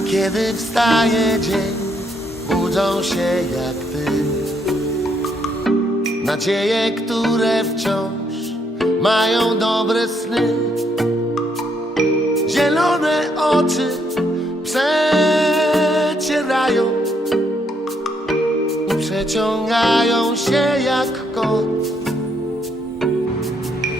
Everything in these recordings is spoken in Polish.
Kiedy wstaje dzień, budzą się jak ty. Nadzieje, które wciąż mają dobre sny. Zielone oczy przecierają i przeciągają się jak kot.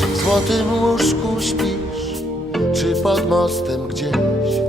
Czy w złotym łóżku śpisz, czy pod mostem gdzieś?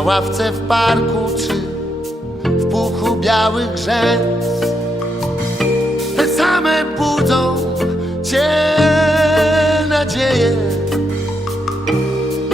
Na ławce w parku, czy w puchu białych rzęs? Te same budzą cię nadzieje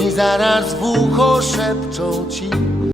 i zaraz w ucho szepczą ci